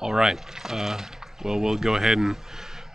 All right. Uh, well, we'll go ahead and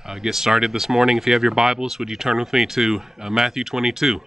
uh, get started this morning. If you have your Bibles, would you turn with me to uh, Matthew 22?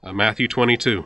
Uh, Matthew 22.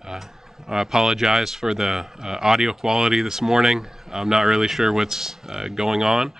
Uh, I apologize for the uh, audio quality this morning. I'm not really sure what's going on.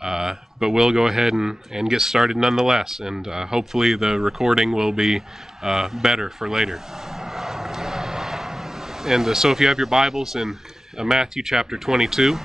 But we'll go ahead and, and get started nonetheless, and hopefully the recording will be better for later. And uh, so, if you have your Bibles in uh, Matthew chapter 22,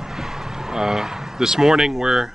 this morning we're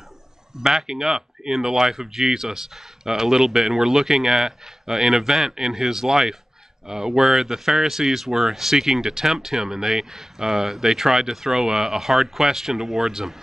backing up in the life of Jesus a little bit, and we're looking at an event in his life. Uh, where the Pharisees were seeking to tempt him, and they uh, they tried to throw a, a, hard question towards him.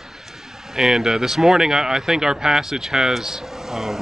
And uh, this morning, I, I, think our passage has um,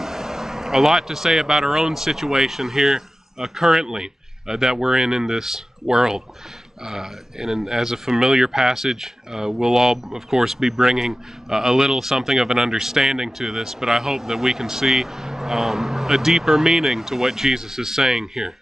a lot to say about our own situation here uh, currently uh, that we're in in this world. Uh, and in, as a familiar passage, uh, we'll all, of course, be bringing uh, a little something of an understanding to this, but I hope that we can see um, a deeper meaning to what Jesus is saying here.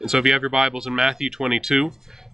And so, if you have your Bibles in Matthew 22,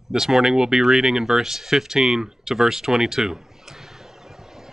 this morning we'll be reading in verse 15 to verse 22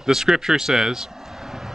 the scripture says,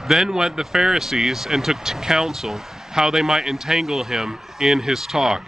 Then went the Pharisees and took counsel how they might entangle him in his talk.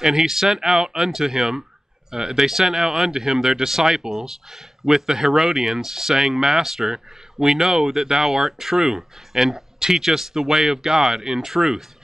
And he sent out unto him, uh, they sent out unto him their disciples with the Herodians, saying, Master, we know that thou art true, and teach us the way of God in truth.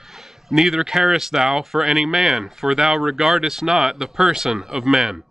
Neither carest thou for any man, for thou regardest not the person of men.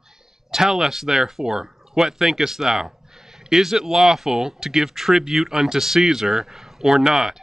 Tell us, therefore, what thinkest thou? Is it lawful to give tribute unto Caesar or not?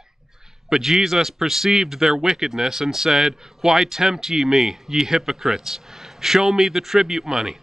But Jesus perceived their wickedness and said, Why tempt ye me, ye hypocrites? Show me the tribute money.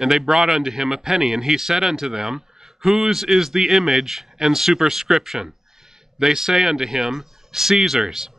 And they brought unto him a penny, and he said unto them, Whose is the image and superscription? They say unto him, Caesar's.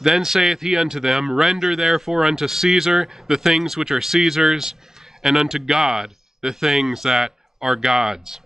Then saith he unto them, Render therefore unto Caesar the things which are Caesar's, and unto God the things that are God's.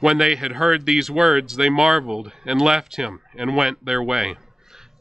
When they had heard these words, they marveled and left him and went their way.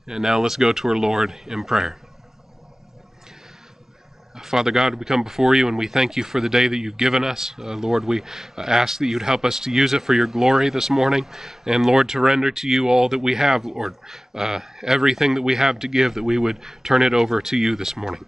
And now let's go to our Lord in prayer. Father God, we come before you and we thank you for the day that you've given us. Uh, Lord, we ask that you'd help us to use it for your glory this morning. And Lord, to render to you all that we have, Lord, uh, everything that we have to give, that we would turn it over to you this morning.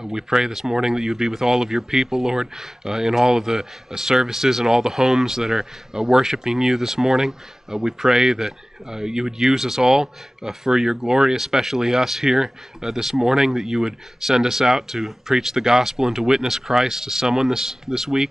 Uh, we pray this morning that you would be with all of your people, Lord, uh, in all of the uh, services and all the homes that are uh, worshiping you this morning. Uh, we pray that uh, you would use us all for your glory, especially us here this morning, that you would send us out to preach the gospel and to witness Christ to someone this, this week.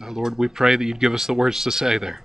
Lord, we pray that you'd give us the words to say there.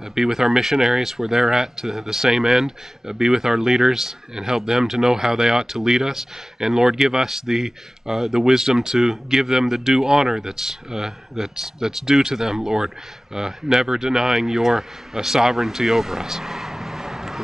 Uh, be with our missionaries where they're at to the same end. Uh, be with our leaders and help them to know how they ought to lead us. And Lord, give us the uh, the wisdom to give them the due honor that's uh, that's that's due to them, Lord. Uh, never denying your uh, sovereignty over us.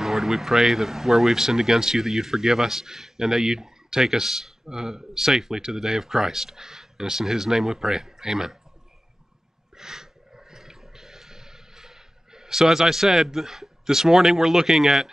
Lord, we pray that where we've sinned against you, that you'd forgive us and that you'd take us safely to the day of Christ. And it's in His name we pray. Amen. So, as I said, this morning we're looking at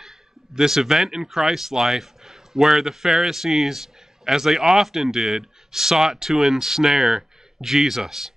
this event in Christ's life where the Pharisees, as they often did, sought to ensnare Jesus.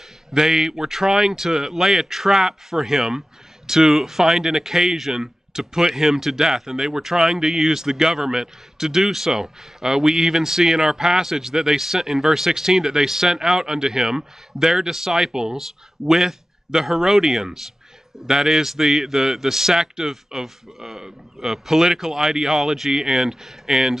They were trying to lay a trap for him to find an occasion to put him to death, and they were trying to use the government to do so. Uh, we even see in our passage that they sent in verse 16 that they sent out unto him their disciples with the Herodians. That is the, the, the sect of, of uh, uh, political ideology and, and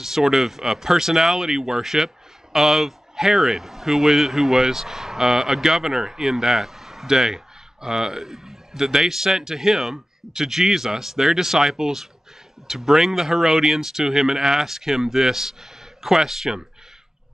sort of uh, personality worship of Herod, who was, who was uh, a governor in that day. Uh, that they sent to him, to Jesus, their disciples, to bring the Herodians to him and ask him this question.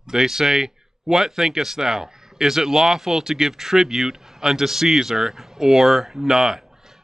They say, What thinkest thou? Is it lawful to give tribute unto Caesar or not?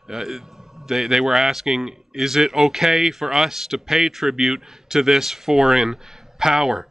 Uh, they, they were asking, is it okay for us to pay tribute to this foreign power?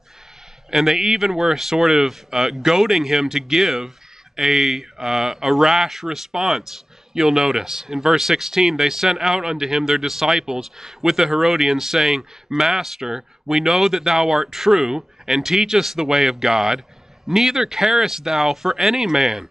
And they even were sort of uh, goading him to give a, uh, a rash response. You'll notice in verse 16, they sent out unto him their disciples with the Herodians, saying, Master, we know that thou art true, and teach us the way of God. Neither carest thou for any man,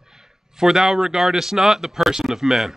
for thou regardest not the person of men.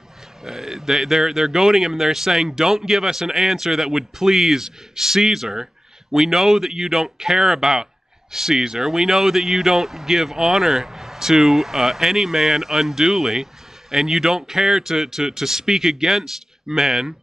Uh, they, they're, they're goading him and they're saying, Don't give us an answer that would please Caesar. We know that you don't care about Caesar. We know that you don't give honor to uh, any man unduly, and you don't care to, to, to speak against men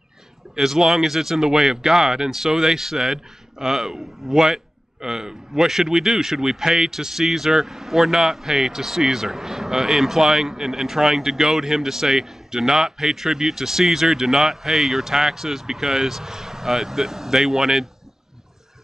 as long as it's in the way of God. And so they said, uh, What uh, what should we do? Should we pay to Caesar or not pay to Caesar? Uh, implying and, and, trying to goad him to say, do not pay tribute to Caesar, do not pay your taxes, because uh, th- they wanted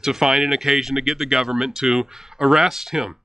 to find an occasion to get the government to arrest him.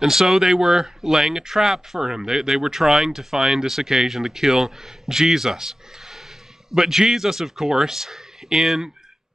And so they were laying a trap for him. They, they were trying to find this occasion to kill Jesus. But Jesus, of course, in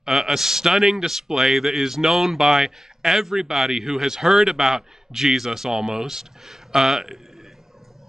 a, a stunning display that is known by everybody who has heard about Jesus almost, uh,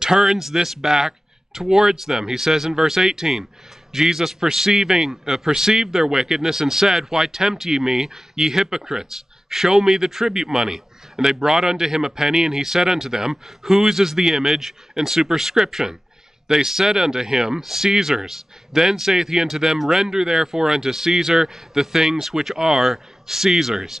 turns this back towards them. He says in verse 18, Jesus perceiving uh, perceived their wickedness and said, Why tempt ye me, ye hypocrites? Show me the tribute money. And they brought unto him a penny, and he said unto them, Whose is the image and superscription? They said unto him, Caesar's. Then saith he unto them, Render therefore unto Caesar the things which are Caesar's.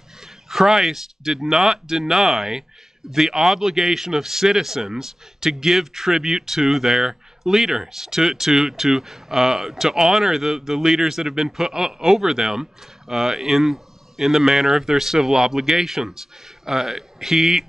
Christ did not deny the obligation of citizens to give tribute to their leaders, to to to uh, to honor the, the leaders that have been put over them uh, in in the manner of their civil obligations. Uh, he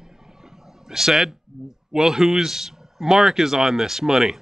said, "Well, whose mark is on this money?"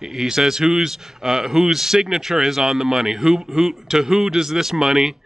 He says, "Whose uh, whose signature is on the money? Who who to who does this money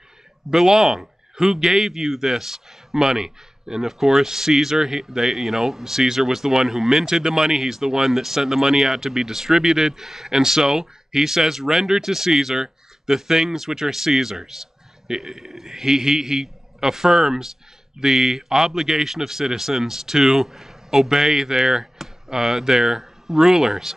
belong? Who gave you this money?" And of course, Caesar. He, they, you know, Caesar was the one who minted the money. He's the one that sent the money out to be distributed. And so he says, "Render to Caesar the things which are Caesar's." He he he affirms the obligation of citizens to obey their uh, their rulers.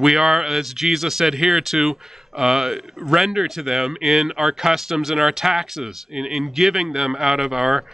We are, as Jesus said here, to uh, render to them in our customs and our taxes, in, in giving them out of our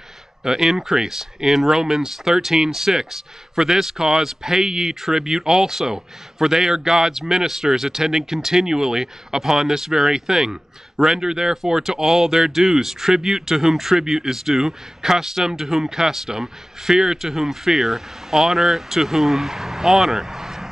uh, increase. In Romans 13 6, for this cause pay ye tribute also, for they are God's ministers, attending continually upon this very thing. Render therefore to all their dues, tribute to whom tribute is due, custom to whom custom, fear to whom fear, honor to whom honor.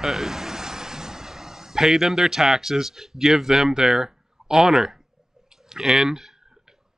Uh, pay them their taxes, give them their honor. And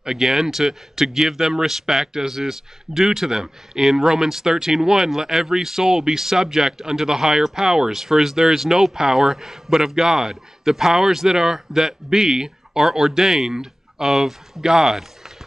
again to, to give them respect as is due to them. In Romans 13:1, let every soul be subject unto the higher powers, for as there is no power but of God. The powers that are that be are ordained of God.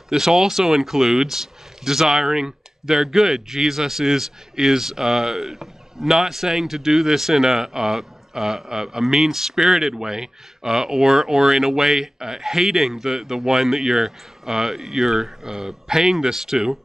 This also includes desiring their good. Jesus is is uh, not saying to do this in a, a uh, a mean spirited way uh, or, or in a way uh, hating the, the one that you're, uh, you're uh, paying this to,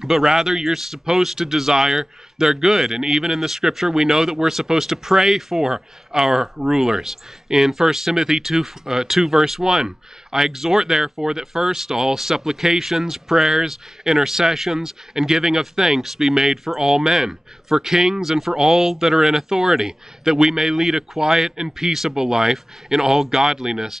but rather you're supposed to desire their good. And even in the scripture, we know that we're supposed to pray for our rulers. In 1 Timothy 2, uh, 2 verse 1, I exhort therefore that first all supplications, prayers, intercessions, and giving of thanks be made for all men, for kings and for all that are in authority, that we may lead a quiet and peaceable life in all godliness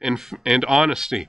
and, and honesty.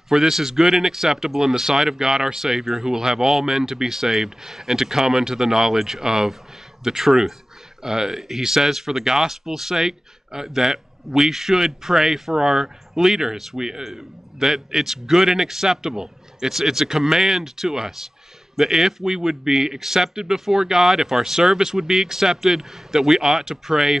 For this is good and acceptable in the sight of God our Savior, who will have all men to be saved and to come unto the knowledge of the truth. Uh, he says, for the gospel's sake, uh, that we should pray for our leaders. We, uh, that it's good and acceptable. It's, it's a command to us that if we would be accepted before God, if our service would be accepted, that we ought to pray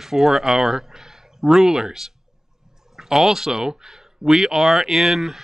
for our rulers. Also, we are in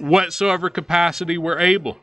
whatsoever capacity we're able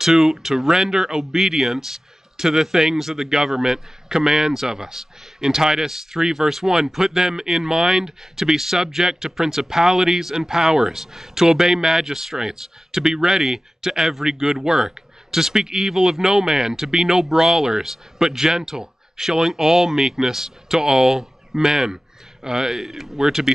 to, to render obedience to the things that the government commands of us. In Titus 3, verse 1, put them in mind to be subject to principalities and powers, to obey magistrates, to be ready to every good work, to speak evil of no man, to be no brawlers, but gentle, showing all meekness to all men. Uh, we're to be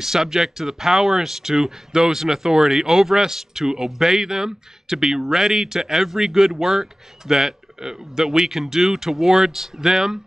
subject to the powers, to those in authority over us, to obey them, to be ready to every good work that uh, that we can do towards them,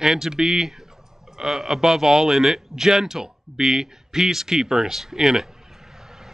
and to be, uh, above all in it, gentle, be peacekeepers in it.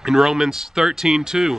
In Romans 13, 2,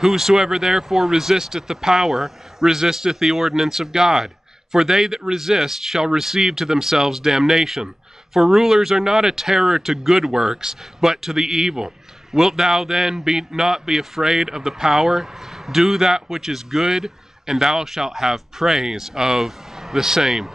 whosoever therefore resisteth the power, resisteth the ordinance of God. For they that resist shall receive to themselves damnation. For rulers are not a terror to good works, but to the evil. Wilt thou then be not be afraid of the power? Do that which is good, and thou shalt have praise of the same.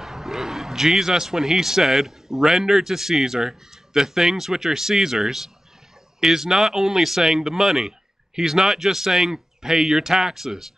Jesus, when he said, Render to Caesar the things which are Caesar's, is not only saying the money. He's not just saying pay your taxes,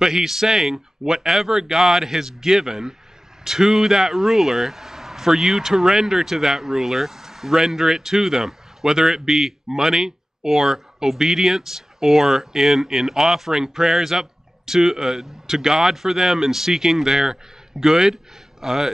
but he's saying whatever God has given to that ruler, for you to render to that ruler, render it to them, whether it be money or obedience or in, in offering prayers up to, uh, to God for them and seeking their good. Uh,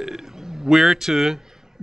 we're to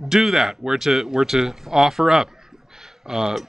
do that. We're to, we're to offer up. Uh,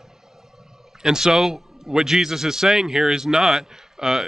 and so, what Jesus is saying here is not uh,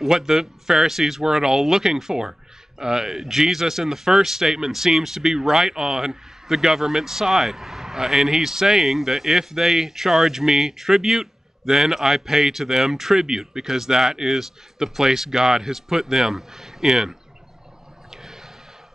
what the Pharisees were at all looking for. Uh, Jesus, in the first statement, seems to be right on the government side. Uh, and he's saying that if they charge me tribute, then I pay to them tribute, because that is the place God has put them in.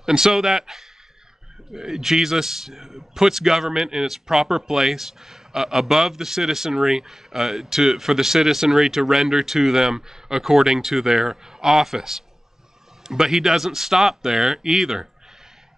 And so that uh, Jesus puts government in its proper place uh, above the citizenry uh, to, for the citizenry to render to them according to their office. But he doesn't stop there either.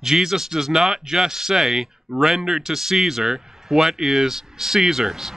Jesus does not just say, render to Caesar what is Caesar's.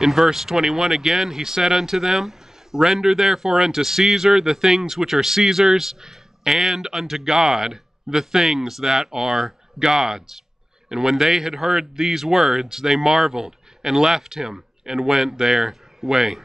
In verse 21 again, he said unto them, Render therefore unto Caesar the things which are Caesar's, and unto God the things that are God's. And when they had heard these words, they marveled and left him and went their way.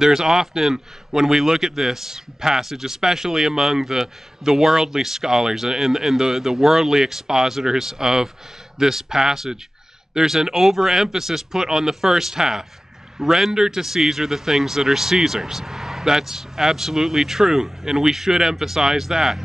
There's often, when we look at this passage, especially among the, the worldly scholars and, and the, the worldly expositors of this passage, there's an overemphasis put on the first half. Render to Caesar the things that are Caesar's. That's absolutely true, and we should emphasize that.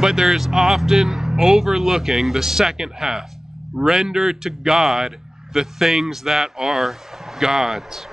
But there's often overlooking the second half. Render to God the things that are God's.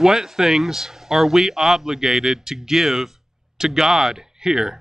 What things are we obligated to give to God here?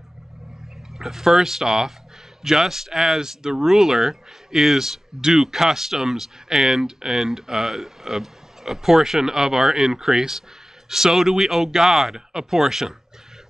First off, just as the ruler is due customs and and uh, a, a portion of our increase, so do we owe God a portion.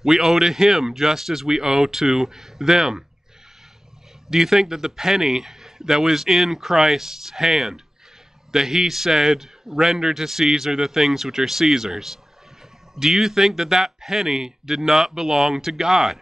We owe to Him just as we owe to them. Do you think that the penny that was in Christ's hand that he said, Render to Caesar the things which are Caesar's. Do you think that that penny did not belong to God?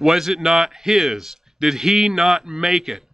Was it not his? Did he not make it?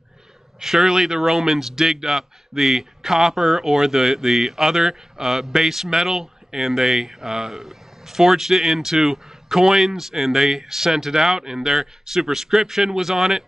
Surely the Romans digged up the copper or the, the other uh, base metal and they uh, forged it into coins and they sent it out and their superscription was on it.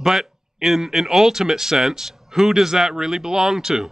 But in an ultimate sense, who does that really belong to?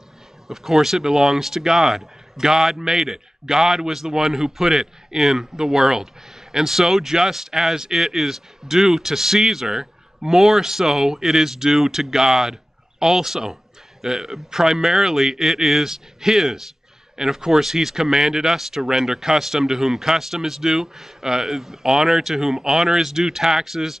Of course, it belongs to God. God made it. God was the one who put it in the world. And so, just as it is due to Caesar, more so it is due to God also. Uh, primarily, it is His. And of course, He's commanded us to render custom to whom custom is due, uh, honor to whom honor is due, taxes,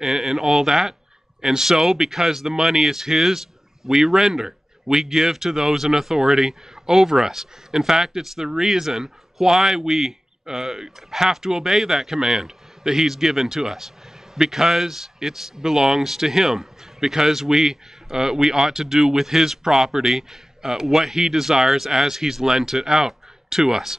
and, and all that. And so, because the money is His, we render we give to those in authority over us. In fact, it's the reason why we uh, have to obey that command that He's given to us, because it belongs to Him, because we uh, we ought to do with His property uh, what He desires as He's lent it out to us.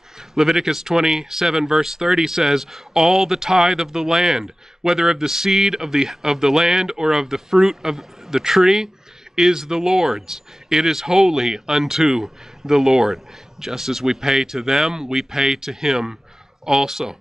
Leviticus 27 verse 30 says, "All the tithe of the land, whether of the seed of the of the land or of the fruit of the tree, is the Lord's. It is holy unto the Lord. Just as we pay to them, we pay to him also.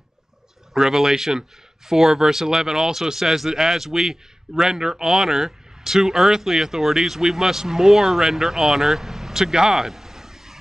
Revelation 4, verse 11 also says that as we render honor to earthly authorities, we must more render honor to God.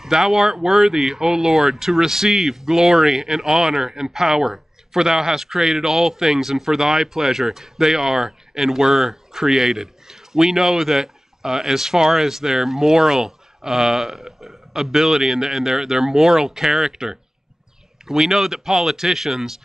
Thou art worthy, O Lord, to receive glory and honor and power. For thou hast created all things, and for thy pleasure they are and were created. We know that uh, as far as their moral uh, ability and, and their, their moral character, we know that politicians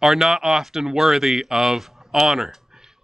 are not often worthy of honor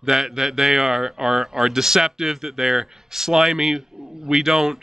that that they are are are deceptive, that they're slimy. We don't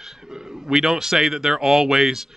we don't say that they're always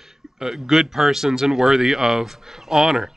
uh, good persons and worthy of honor.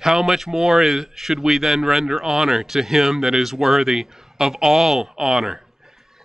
How much more is, should we then render honor to him that is worthy of all honor?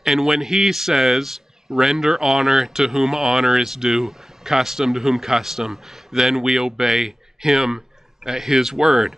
And when he says, "Render honor to whom honor is due, custom to whom custom," then we obey him at his word.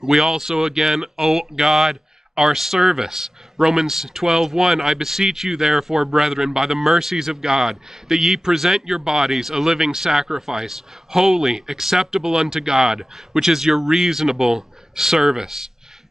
We also again owe God our service. Romans 12:1 I beseech you therefore brethren by the mercies of God that ye present your bodies a living sacrifice holy acceptable unto God which is your reasonable service.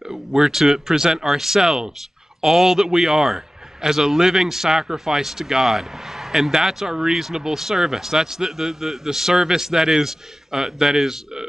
We're to present ourselves all that we are as a living sacrifice to God. And that's our reasonable service. That's the, the, the, the service that is, uh, that is uh,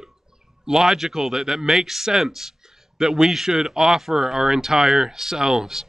logical, that, that makes sense that we should offer our entire selves.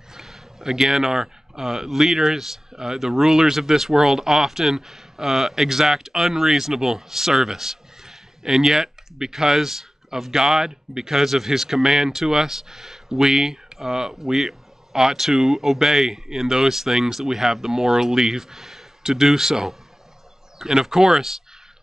Again, our uh, leaders, uh, the rulers of this world, often uh, exact unreasonable service. And yet, because of God, because of His command to us, we, uh, we ought to obey in those things that we have the moral leave to do so. And of course,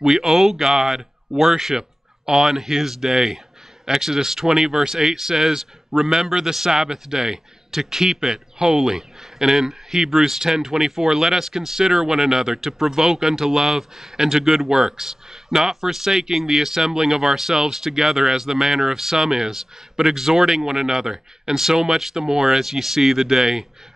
we owe God worship on His day. Exodus 20, verse 8 says, Remember the Sabbath day to keep it holy. And in Hebrews 10 24, let us consider one another to provoke unto love and to good works, not forsaking the assembling of ourselves together as the manner of some is, but exhorting one another, and so much the more as ye see the day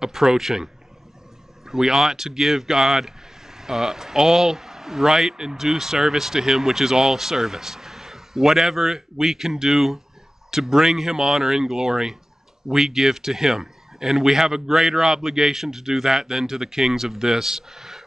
approaching. We ought to give God uh, all right and due service to Him, which is all service whatever we can do to bring him honor and glory, we give to him. And we have a greater obligation to do that than to the kings of this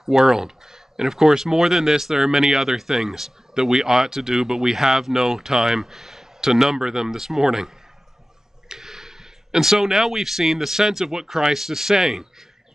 world. And of course, more than this, there are many other things that we ought to do, but we have no time to number them this morning. And so now we've seen the sense of what Christ is saying.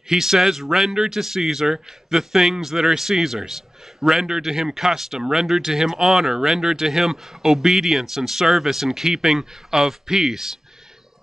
He says, Render to Caesar the things that are Caesar's Render to him custom, render to him honor, render to him obedience and service and keeping of peace,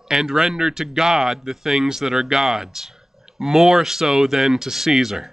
and render to God the things that are God's, more so than to Caesar.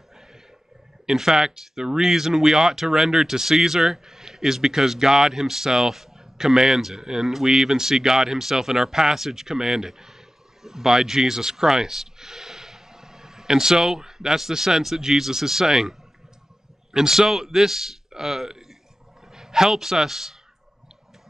In fact, the reason we ought to render to Caesar is because God himself commands it. And we even see God himself in our passage commanded by Jesus Christ. And so that's the sense that Jesus is saying. And so this uh, helps us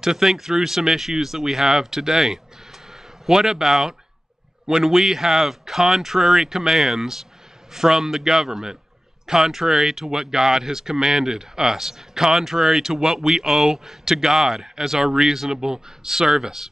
to think through some issues that we have today. What about when we have contrary commands from the government, contrary to what God has commanded us, contrary to what we owe to God as our reasonable service?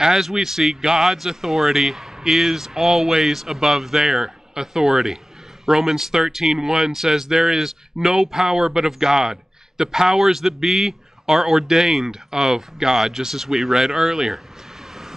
As we see, God's authority is always above their authority. Romans 13:1 says there is no power but of God. The powers that be are ordained of God, just as we read earlier.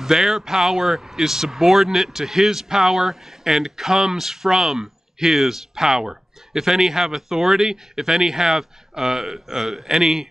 Their power is subordinate to his power and comes from his power. If any have authority, if any have uh, uh, any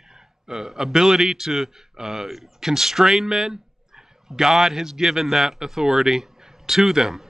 uh, ability to uh, constrain men, God has given that authority to them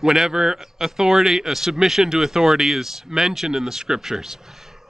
whenever authority, a submission to authority is mentioned in the scriptures,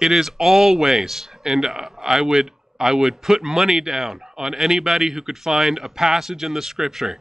it is always, and I would I would put money down on anybody who could find a passage in the scripture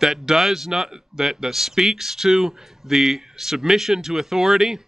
that does not that, that speaks to the submission to authority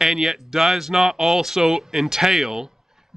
and yet does not also entail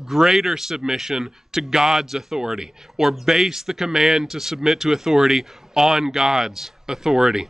greater submission to God's authority or base the command to submit to authority on God's authority.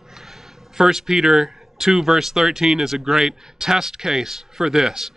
1 Peter 2, verse 13 is a great test case for this.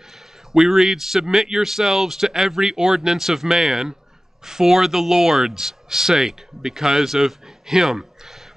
We read, Submit yourselves to every ordinance of man for the Lord's sake, because of him,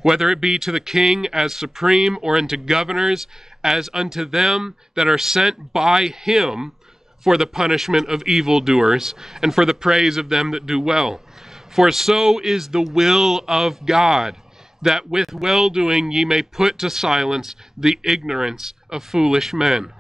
whether it be to the king as supreme or unto governors as unto them that are sent by him for the punishment of evildoers, and for the praise of them that do well. For so is the will of God, that with well doing ye may put to silence the ignorance of foolish men,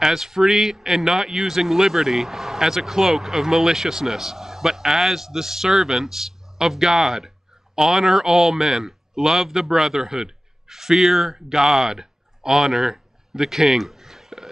as free and not using liberty as a cloak of maliciousness, but as the servants of God. Honor all men, love the brotherhood, fear God, honor the king.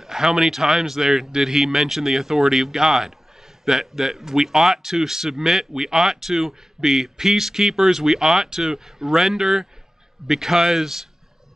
How many times there did he mention the authority of God? That, that we ought to submit, we ought to be peacekeepers, we ought to render because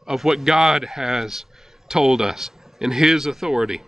of what God has told us in his authority.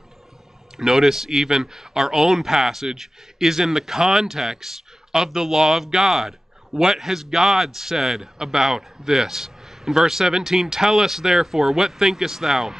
Notice even our own passage is in the context of the law of God. What has God said about this? In verse 17, tell us therefore, what thinkest thou?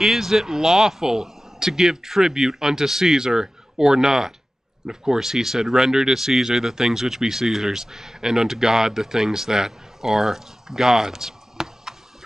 Is it lawful to give tribute unto Caesar or not? And of course, he said, Render to Caesar the things which be Caesar's, and unto God the things that are God's.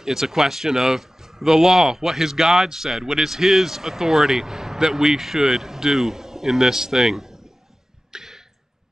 It's a question of the law. What has God said? What is his authority that we should do in this thing?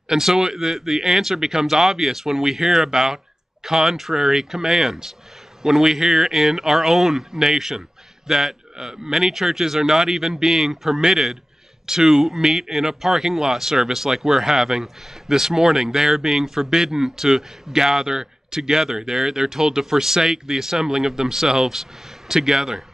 And so the, the answer becomes obvious when we hear about contrary commands, when we hear in our own nation that uh, many churches are not even being permitted to meet in a parking lot service like we're having this morning. They are being forbidden to gather together. They're, they're told to forsake the assembling of themselves together.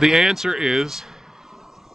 The answer is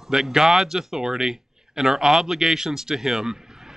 that God's authority and our obligations to Him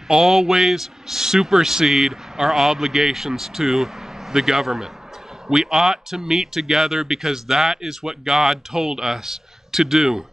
always supersede our obligations to the government. We ought to meet together because that is what God told us to do.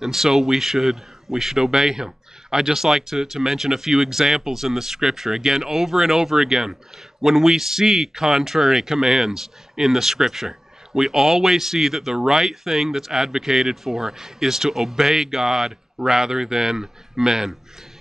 And so we should we should obey him. I'd just like to, to mention a few examples in the scripture. Again, over and over again, when we see contrary commands in the scripture, we always see that the right thing that's advocated for is to obey God rather than men.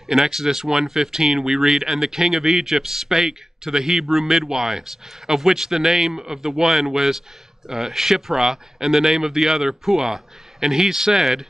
In Exodus 1:15 we read, "And the king of Egypt spake to the Hebrew midwives, of which the name of the one was uh, Shiphrah, and the name of the other Puah. And he said,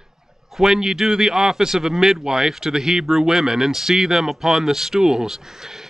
When ye do the office of a midwife to the Hebrew women, and see them upon the stools,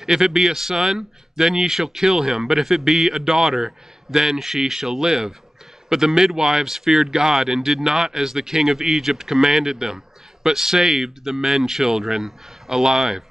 if it be a son, then ye shall kill him, but if it be a daughter, then she shall live. But the midwives feared God, and did not as the king of Egypt commanded them, but saved the men children alive.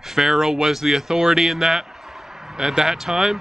Pharaoh was the authority in that at that time.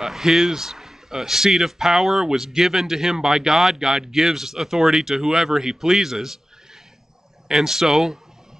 Uh, his uh, seat of power was given to him by God. God gives authority to whoever he pleases. And so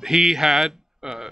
he had, uh,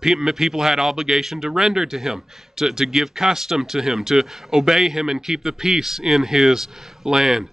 people had obligation to render to him, to, to give custom to him, to obey him and keep the peace in his land.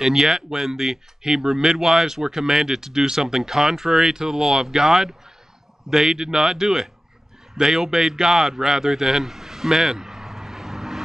And yet, when the Hebrew midwives were commanded to do something contrary to the law of God, they did not do it. They obeyed God rather than men.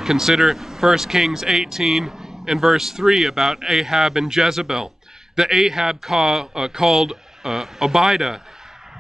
Consider 1 Kings 18 and verse 3 about Ahab and Jezebel. The Ahab uh, called uh, Obadiah,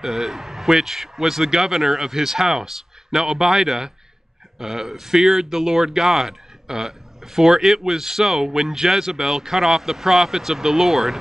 uh, which was the governor of his house. Now, Obadiah uh, feared the Lord God, uh, for it was so when Jezebel cut off the prophets of the Lord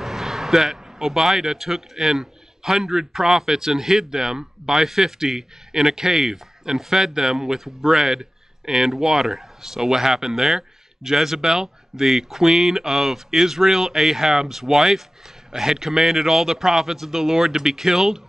that Obadiah took an hundred prophets and hid them by fifty in a cave and fed them with bread and water. So, what happened there? Jezebel, the queen of Israel, Ahab's wife, had commanded all the prophets of the Lord to be killed.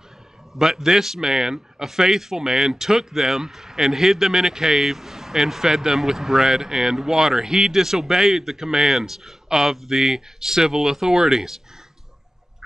But this man, a faithful man, took them and hid them in a cave and fed them with bread and water. He disobeyed the commands of the civil authorities.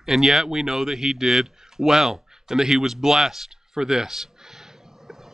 And yet we know that he did well and that he was blessed for this.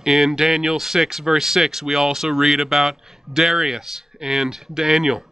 In Daniel 6, verse 6, we also read about Darius and Daniel.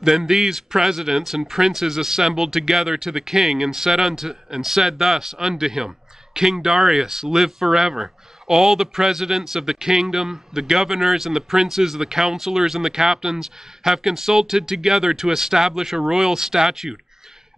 Then these presidents and princes assembled together to the king and said unto and said thus unto him, King Darius, live forever. All the presidents of the kingdom, the governors and the princes, the counselors and the captains have consulted together to establish a royal statute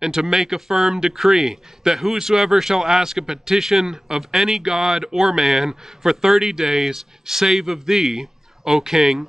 and to make a firm decree that whosoever shall ask a petition of any god or man for thirty days, save of thee, O king,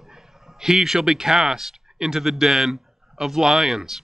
he shall be cast into the den of lions.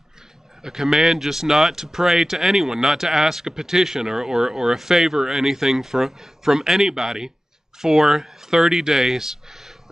a command just not to pray to anyone, not to ask a petition or, or, or a favor or anything from, from anybody for 30 days,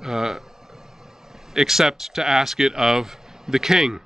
uh, except to ask it of the king.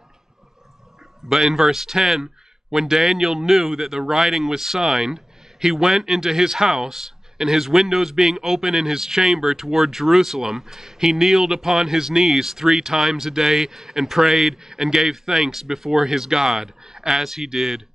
But in verse 10, when Daniel knew that the writing was signed, he went into his house and his windows being open in his chamber toward Jerusalem, he kneeled upon his knees three times a day and prayed and gave thanks before his God, as he did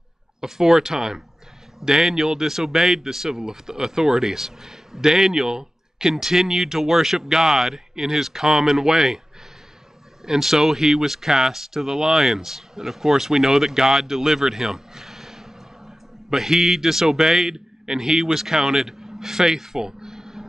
aforetime. Daniel disobeyed the civil authorities. Daniel continued to worship God in his common way. And so he was cast to the lions. And of course, we know that God delivered him. But he disobeyed, and he was counted faithful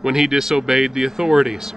when he disobeyed the authorities.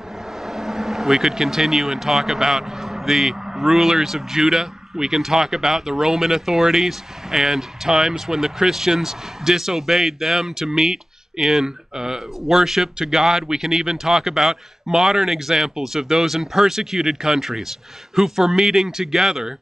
We could continue and talk about the rulers of Judah. We can talk about the Roman authorities and times when the Christians disobeyed them to meet in uh, worship to God. We can even talk about modern examples of those in persecuted countries who, for meeting together,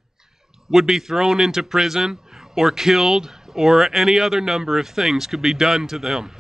would be thrown into prison or killed, or any other number of things could be done to them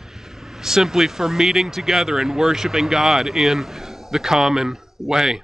simply for meeting together and worshiping God in the common way.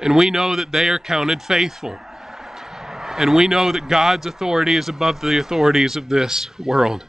And we know that they are counted faithful. And we know that God's authority is above the authorities of this world.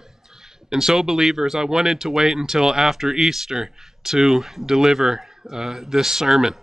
And so, believers, I wanted to wait until after Easter to deliver uh, this sermon.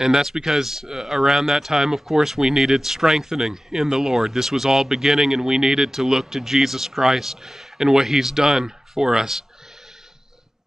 And that's because uh, around that time, of course, we needed strengthening in the Lord. This was all beginning, and we needed to look to Jesus Christ and what He's done for us.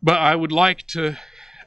But I would like to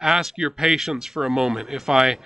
ask your patience for a moment if I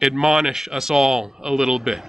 admonish us all a little bit.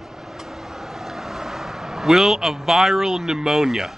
Will a viral pneumonia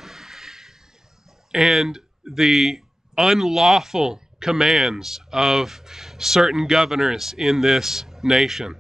and the unlawful commands of certain governors in this nation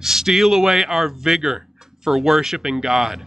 steal away our vigor for worshiping God?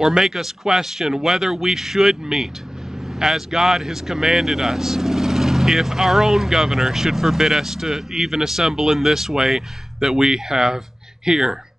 or make us question whether we should meet as God has commanded us if our own governor should forbid us to even assemble in this way that we have here.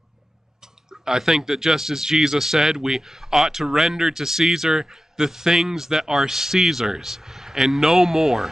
I think that just as Jesus said, we ought to render to Caesar the things that are Caesar's and no more,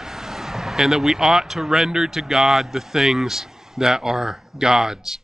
and that we ought to render to God the things that are God's.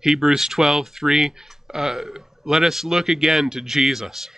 Hebrews 12 3 uh, let us look again to Jesus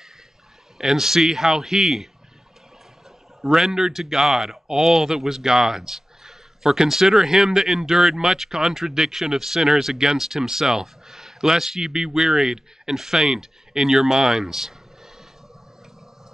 and see how he rendered to God all that was God's. For consider him that endured much contradiction of sinners against himself, lest ye be wearied and faint in your minds.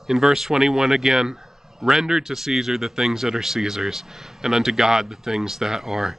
In verse 21 again, rendered to Caesar the things that are Caesar's, and unto God the things that are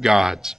God's.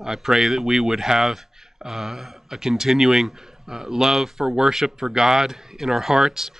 I pray that we would have uh, a continuing uh, love for worship for God in our hearts,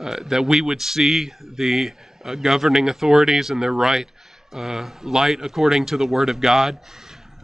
uh, that we would see the uh, governing authorities in their right uh, light according to the Word of God,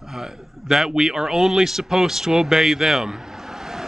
uh, that we are only supposed to obey them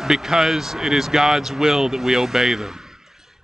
because it is God's will that we obey them.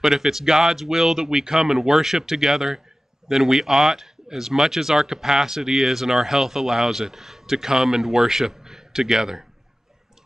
But if it's God's will that we come and worship together, then we ought, as much as our capacity is and our health allows it, to come and worship together.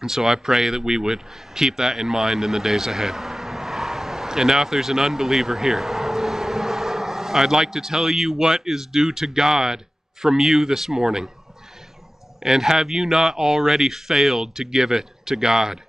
And so I pray that we would keep that in mind in the days ahead. And now, if there's an unbeliever here, I'd like to tell you what is due to God from you this morning. And have you not already failed to give it to God?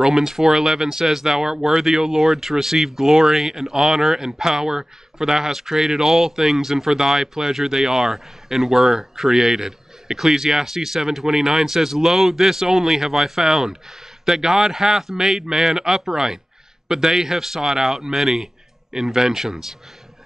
Romans 4:11 says, "Thou art worthy, O Lord, to receive glory and honor and power, for thou hast created all things, and for thy pleasure they are and were created." Ecclesiastes 7:29 says, "Lo, this only have I found, that God hath made man upright, but they have sought out many inventions."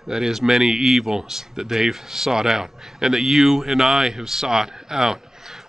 That is, many evils that they've sought out, and that you and I have sought out.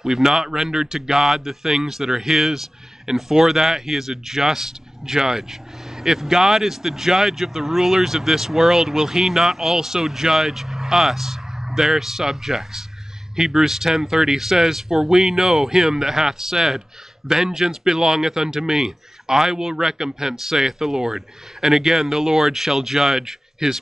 We've not rendered to God the things that are His, and for that He is a just judge. If God is the judge of the rulers of this world, will He not also judge us, their subjects? Hebrews 10:30 says, "For we know him that hath said, Vengeance belongeth unto me; I will recompense, saith the Lord. And again the Lord shall judge his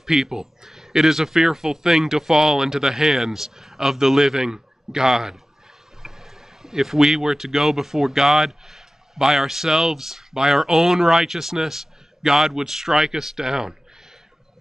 people." It is a fearful thing to fall into the hands of the living God. If we were to go before God, by ourselves, by our own righteousness, God would strike us down.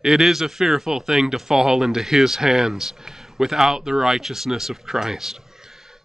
It is a fearful thing to fall into His hands without the righteousness of Christ.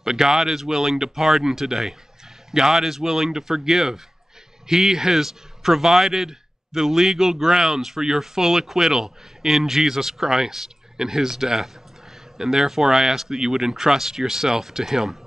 But God is willing to pardon today. God is willing to forgive. He has provided the legal grounds for your full acquittal in Jesus Christ in his death. And therefore I ask that you would entrust yourself to him.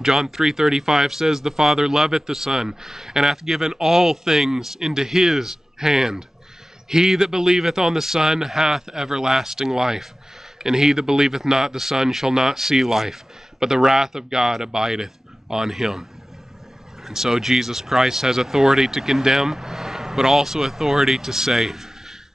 John 3:35 says the Father loveth the Son and hath given all things into his hand. He that believeth on the Son hath everlasting life, and he that believeth not the Son shall not see life, but the wrath of God abideth on him. And so Jesus Christ has authority to condemn, but also authority to save.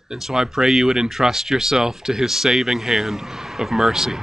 And so I pray you would entrust yourself to his saving hand of mercy.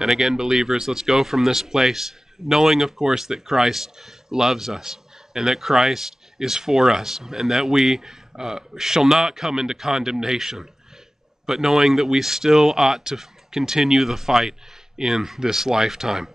And again, believers, let's go from this place knowing, of course, that Christ loves us and that Christ is for us and that we uh, shall not come into condemnation, but knowing that we still ought to continue the fight in this lifetime.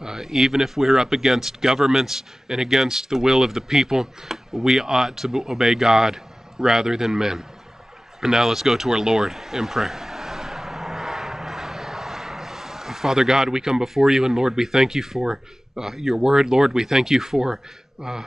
Uh, even if we're up against governments and against the will of the people, we ought to obey God rather than men. And now let's go to our Lord in prayer. Father God, we come before you, and Lord, we thank you for uh, your word. Lord, we thank you for uh,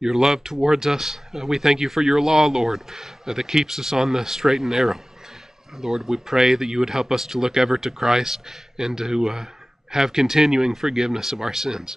your love towards us. Uh, we thank you for your law, Lord, uh, that keeps us on the straight and narrow. Lord, we pray that you would help us to look ever to Christ and to uh, have continuing forgiveness of our sins.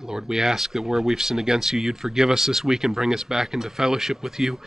Lord, we ask that where we've sinned against you, you'd forgive us this week and bring us back into fellowship with you.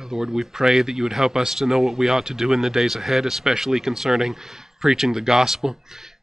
Lord, we pray that you would help us to know what we ought to do in the days ahead, especially concerning preaching the gospel.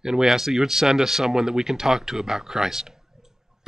And we ask that you would send us someone that we can talk to about Christ.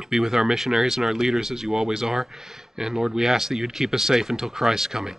Be with our missionaries and our leaders as you always are. And Lord, we ask that you'd keep us safe until Christ's coming.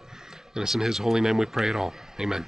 And it's in his holy name we pray it all. Amen.